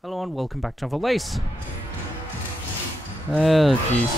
Hello and welcome back to Travel Lace. Oh, jeez.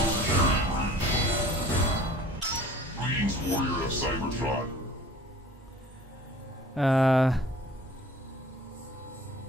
Greetings, warrior of Cybertron. Uh,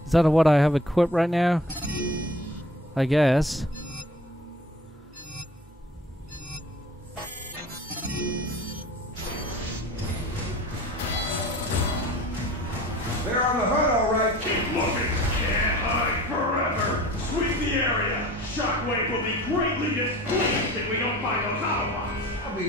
is that what I have equipped right now? I guess.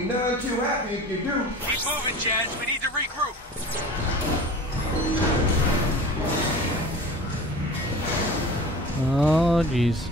Be none too happy if you do. Keep moving, Jazz. We need to regroup. Oh, jeez.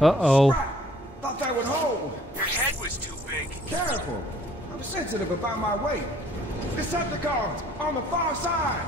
Uh-oh. Thought that would hold. Your head was too big. Careful. I'm sensitive about my weight. Decepticons on the far side.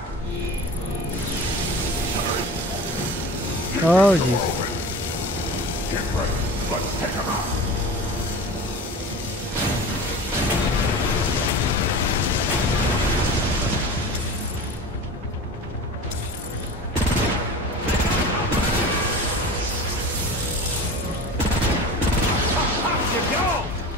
Oh, jeez.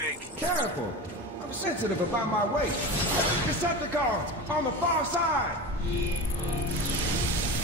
Big. Careful. I'm sensitive about my weight. Decepticons on the far side.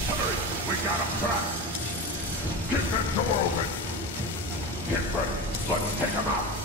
Hurry. We got him trapped. Get that door open. Get ready. Let's take him out.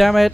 Damn it.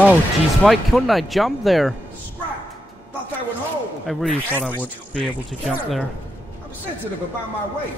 Oh, jeez, why couldn't I jump there? Scrap. Thought hold. I really thought I would be able to jump there. I'm sensitive about my weight.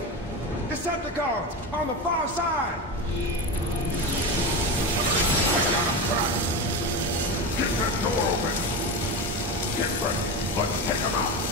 Decepticons on the far side. Get that door open. Get ready. Let's take him out.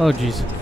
Oh, jeez.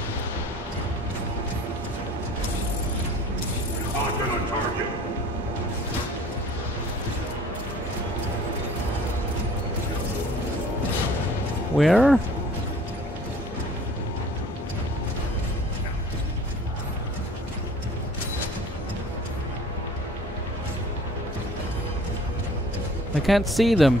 I can't see them.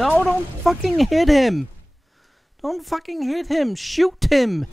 No, don't fucking hit him! Don't fucking hit him! Shoot him!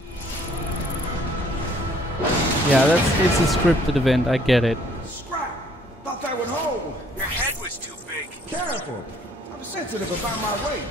Yeah, that's it's a scripted event. I get it. Scrap. Thought that would hold. Your head was too big. Careful. I'm sensitive about my weight.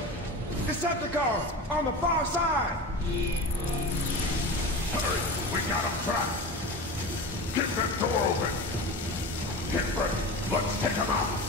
Decepticons on the far side. Hurry, we got him trapped. Get that door open. Get ready. Let's take him out.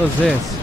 That this?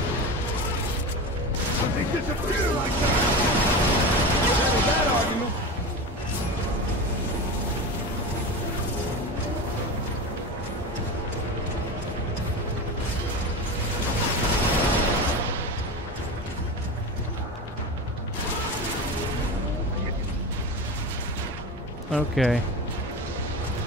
Okay.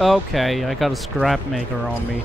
Okay, I got a scrap maker on me.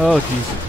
Oh, on jeez.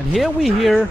And here we hear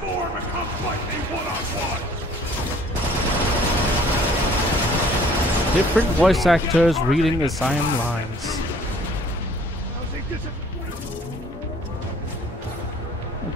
different voice actors reading the same lines.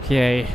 Okay.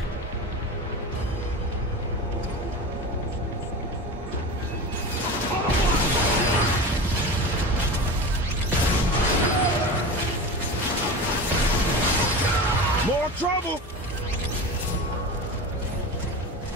More trouble.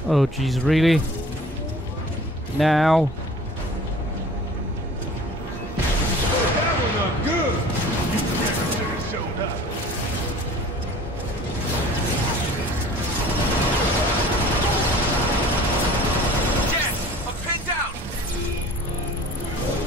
Oh, jeez, really? Now?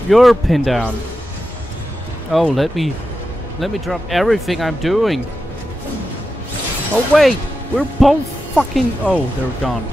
You're pinned down. Oh, let me... Let me drop everything I'm doing. Oh, wait! We're both fucking... Oh, they're gone.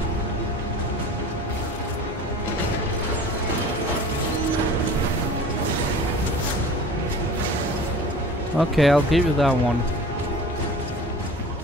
Okay, I'll give you that one.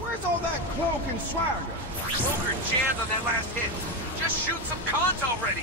Where's all that cloak and swagger? Kroger jammed on that last hit. Just shoot some cons already.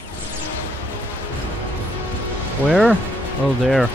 Where? Oh, there.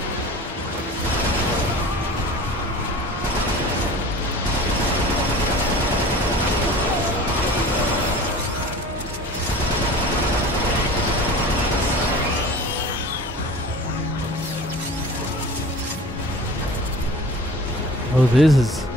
Oh, this is.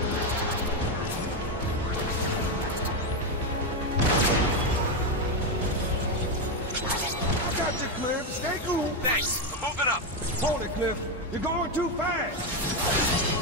Cliff. You're going too fast.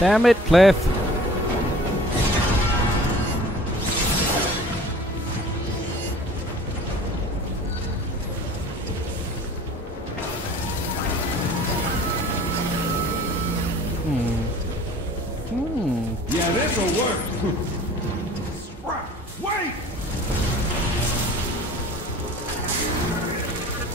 Damn it, Cliff.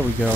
There we go.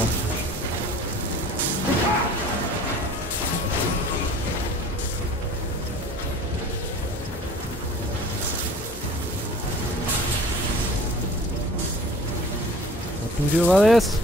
What do we do about this?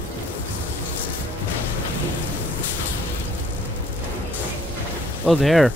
Oh, there.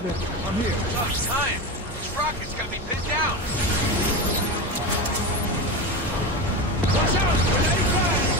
Right, I'm here. Tough time. This rocket's got me pinned down. Watch out! Grenade fire!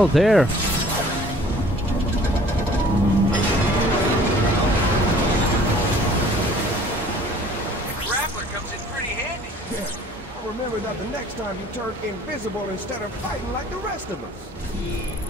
Oh, yeah. I'll remember that the next time you turn invisible instead of fighting like the rest of us.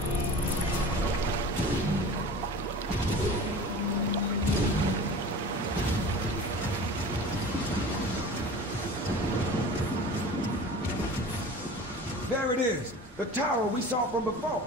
Tower we saw from before.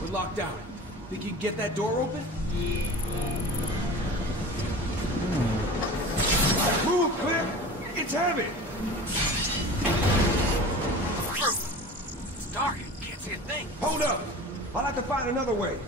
We're locked down. Think you can get that door open? Hmm. Move, Cliff! It's heavy! It's dark. I can't see a thing. Hold up! I'll have to find another way.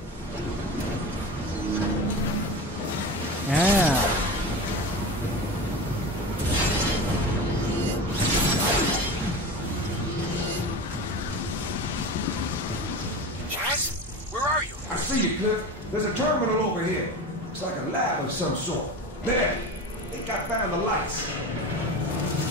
Terminal over here. It's like a lab of some sort. There! I think I found the lights.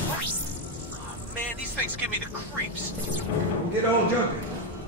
Oh, man, these things give me the creeps. Don't get all jumpy.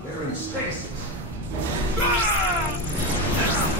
They're in stasis. Ah!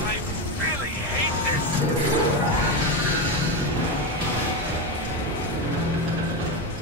I really hate this.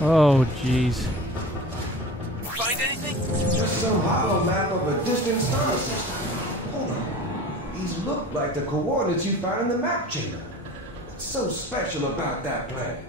Oh jeez. Find anything? Just some holo map of a distant star system. Hold on. These look like the coordinates you found in the map chamber. What's so special about that planet?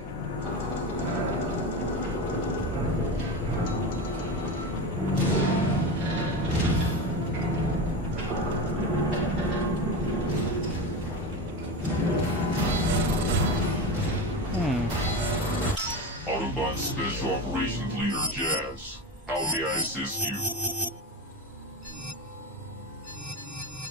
Autobot hmm. Special Operations Leader Jazz. How may I assist you?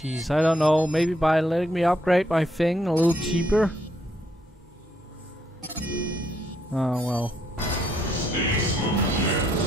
Jeez, I don't know. Maybe by letting me upgrade my thing a little cheaper. Oh well. Stay smooth, Jazz.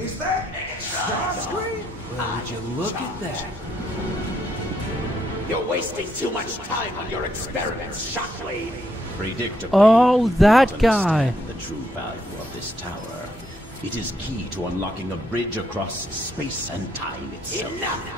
Is that Starscream? Would you look at that? You're wasting too much time on your experiments, Shockwave. Predictable. Oh, that guy. The true value of this tower. It is key to unlocking a bridge across space and time itself. Enough!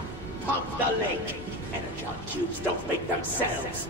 Pump the lake! Energon cubes don't make themselves.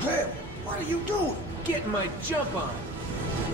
Cliff, what are you doing? Getting my jump on.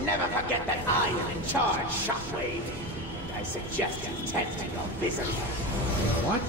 Never forget that I am in charge, Shockwave. And I suggest you tend to your business. What?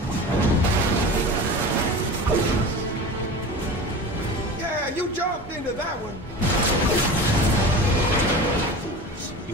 Yeah, you jumped into that one.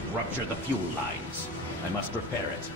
Fools, you've ruptured the fuel lines. I must repair it.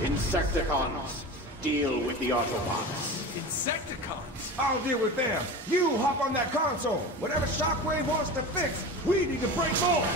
Insecticons, deal with the Autobots. Insecticons. I'll deal with them. You hop on that console. Whatever Shockwave wants to fix, we need to break more.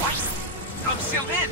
What? I'm sealed in.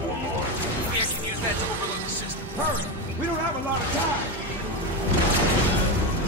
Maybe I can use that to overload the system. Hurry, we don't have a lot of time.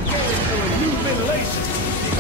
Get into a new ventilation.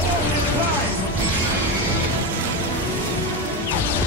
All in line.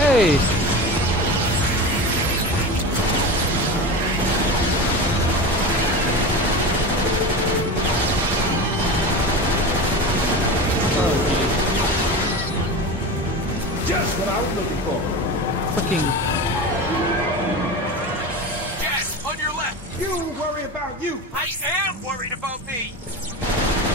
Hey.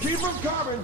Keep them coming.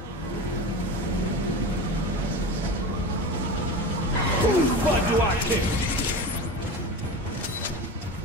What do I kick?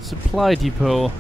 Supply depot.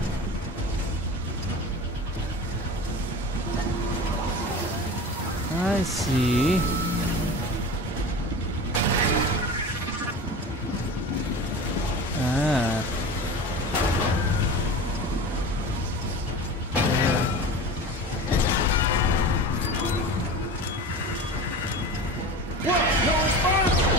I see.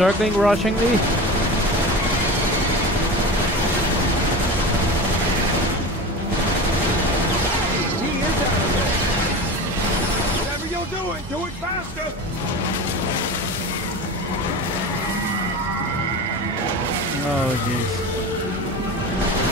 circling rushingly. Oh jeez.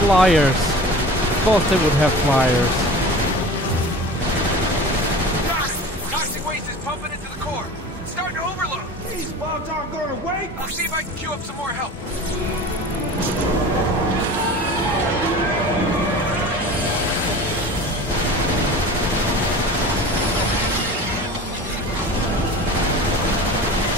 Flyers. Of course they would have flyers.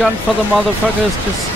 gun for the motherfuckers just...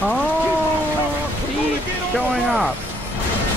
Oh, keep going up.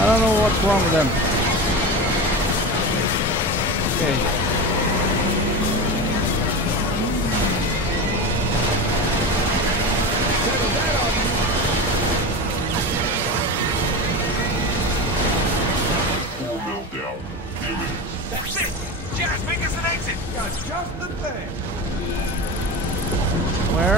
I don't know what's wrong with them.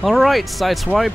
Alright, Sideswipe.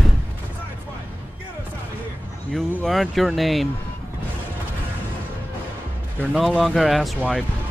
You earned your name. You're no longer Asswipe.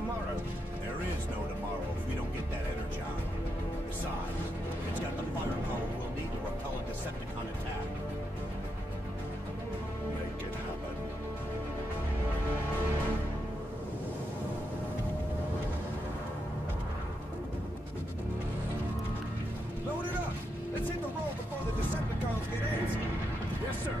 Yes, sir.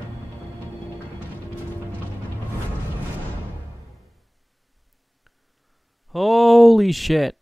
Holy shit.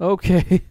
Okay.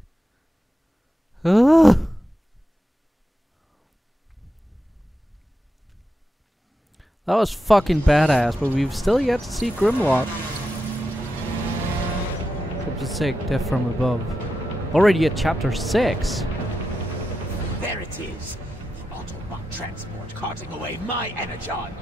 That was fucking badass, but we've still yet to see Grimlock. Chapter 6, Death from Above. Already at chapter 6. Away my energon.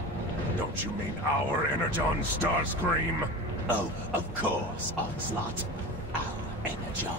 Don't you mean our Energon Starscream? Oh, of course, Onslaught. Our energon.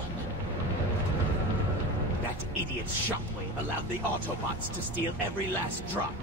That idiot's Shockwave allowed the Autobots to steal every last drop.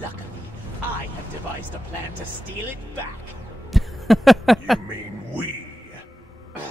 Luckily, I have devised a plan to steal it back. You mean we?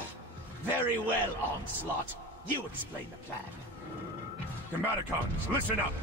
Very well, Onslaught. You explain the plan. Combaticons, listen up!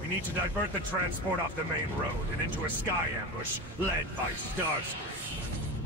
We need to divert the transport off the main road and into a sky ambush led by Starscream.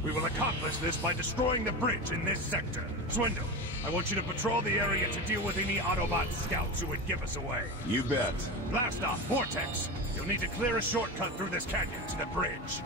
We will accomplish this by destroying the bridge in this sector. Swindle, I want you to patrol the area to deal with any Autobot scouts who would give us away. You bet. Blast Off, Vortex! You'll need to clear a shortcut through this canyon to the bridge.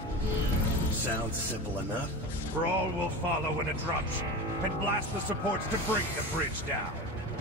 Sounds simple enough. Brawl will follow when it drops, and blast the supports to bring the bridge down.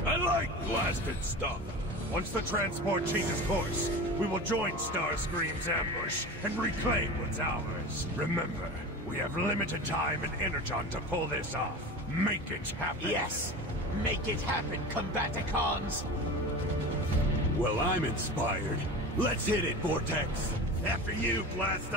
I like blasted stuff. Once the transport changes course, we will join Starscream's ambush and reclaim what's ours. Remember, we have limited time and energon to pull this off. Make it happen. Yes, make it happen, Combaticons. Well, I'm inspired. Let's hit it, Vortex. After you, blast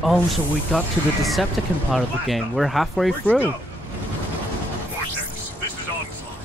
Oh, so we got to the Decepticon part of the game. We're halfway through. you go? This is Onslaught.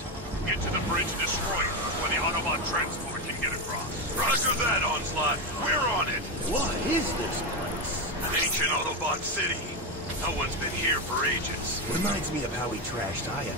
Get to the bridge destroyer where the Autobot transport can get across. Roger that, Onslaught. We're on it. What is this place? Ancient Autobot City. No one's been here for ages. Reminds me of how we trashed Iacon.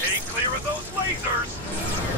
Stay clear of those lasers!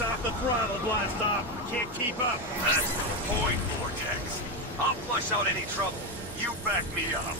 Off the throttle, Blast Off. Can't keep up. That's the point, Vortex. I'll flush out any trouble. You back me up.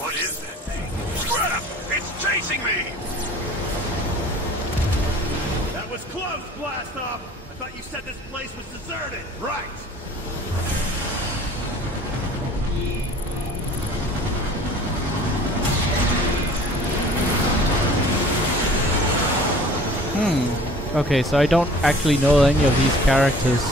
What is that thing? Crap! It's chasing me! That was close, Blast Off. I thought you said this place was deserted. Right! Hmm. Okay, so I don't actually know any of these characters.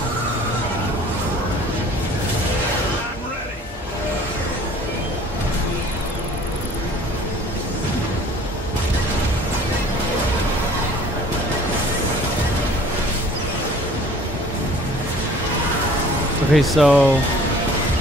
Okay, so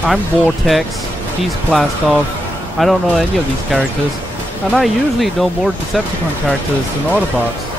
I'm Vortex, he's Blast Off. I don't know any of these characters, and I usually know more Decepticon characters than Autobots.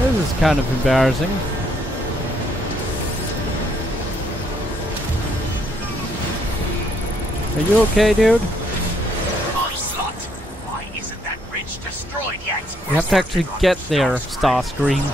This is kind of embarrassing. Are you okay, dude? Onslaught! Why isn't that bridge destroyed yet? We have to actually get there, Starscream.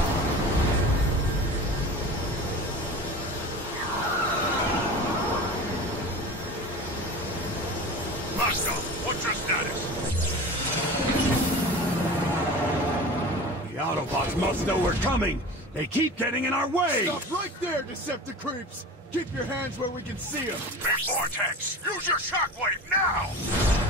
Coming. They keep getting in our way. Stop right there, Decepticreeps! Keep your hands where we can see them. Big Vortex, use your shockwave now!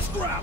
Scrap!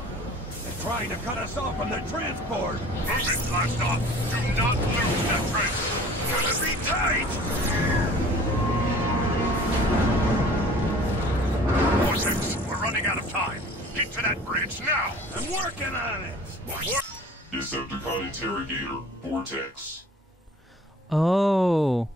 They're trying to cut us off from the transport. Move it, Blast Off! Do not lose that transport! Gotta be tight! Interrogator, Vortex. Oh.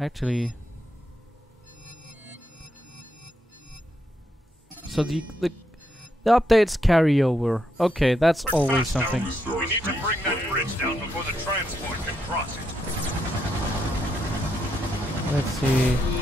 Actually. so the, the the updates carry over. Okay, that's always something. We need to bring that bridge down before the transport can cross it. Let's see.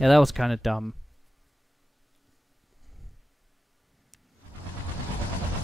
Yeah, that was kind of dumb.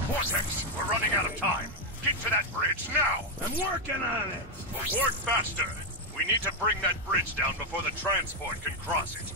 Vortex, we're running out of time. Get to that bridge now. I'm working on it. Work faster. We need to bring that bridge down before the transport can cross it.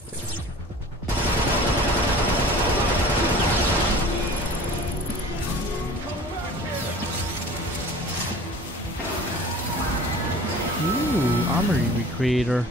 Ooh, armory recreator.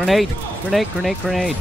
Grenade! Grenade, grenade, grenade!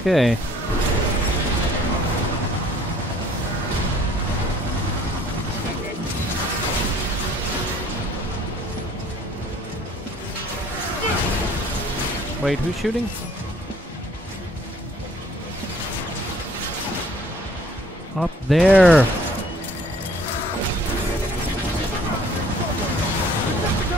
Okay. Wait, who's shooting? Up there.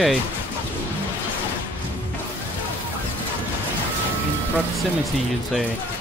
Okay. In proximity, you say.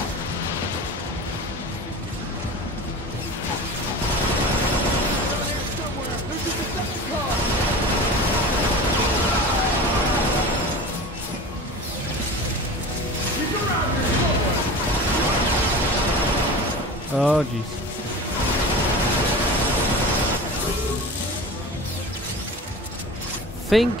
Think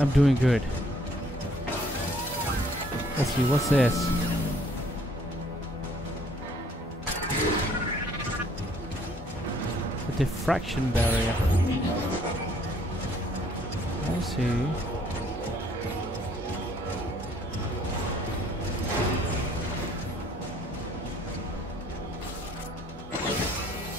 I'm doing good. Let's see, what's this? A diffraction barrier. I see.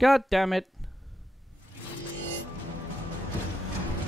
God damn it.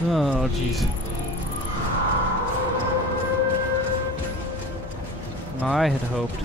Oh, jeez. I had hoped.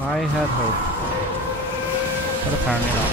I had hoped. But apparently not.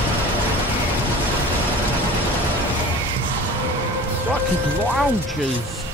Rocket launches!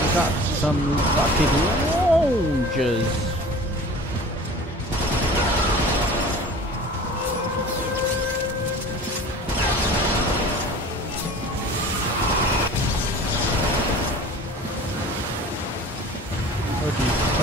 We got some rocket launches!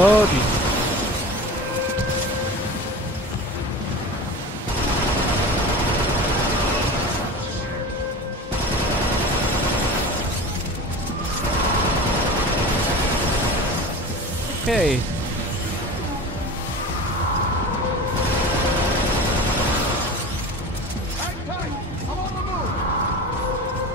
Jeez. Oh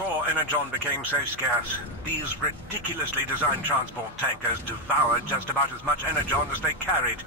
before Energon became so scarce, these ridiculously designed transport tankers devoured just about as much Energon as they carried.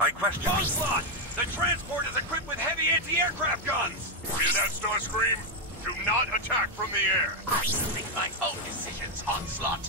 I question... Onslaught! The transport is equipped with heavy anti-aircraft guns! Hear that, Starscream? Do not attack from the air. I make my own decisions, Onslaught!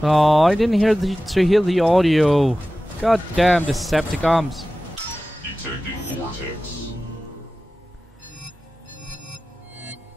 Oh, I didn't hear the to hear the audio. God damn Decepticons.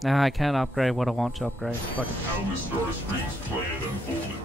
Nah, I can't upgrade what I want to upgrade. Fuck it. How the Starscream's plan unfolded.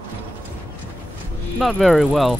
Not very well.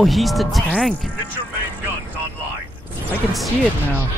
Oh, he's the tank. Get your main guns online. I can see it now.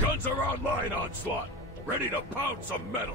Guns are online, Onslaught. Ready to pound some metal.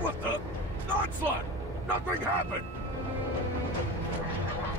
What the? Onslaught! Nothing happened!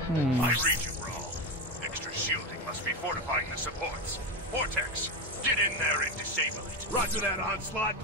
Hmm. I read you, Brawl. Extra shielding must be fortifying the supports. Vortex, get in there and disable it. Roger that, Onslaught!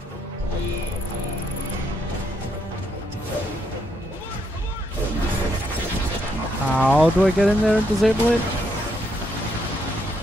How do I get in there and disable it?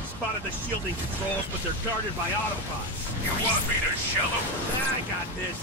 Spotted the shielding controls, but they're guarded by autobots. You want me to shell them? I got this.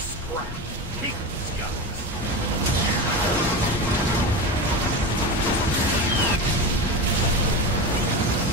Scrap. Keep these guns.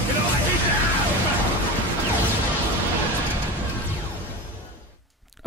You know, I hate that.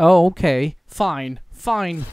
Oh, okay. Fine. Fine.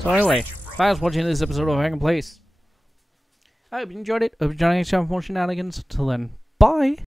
So anyway, thanks for watching this episode of Hang Place. I hope you enjoyed it. I Hope you enjoyed time more shenanigans. Till then, bye.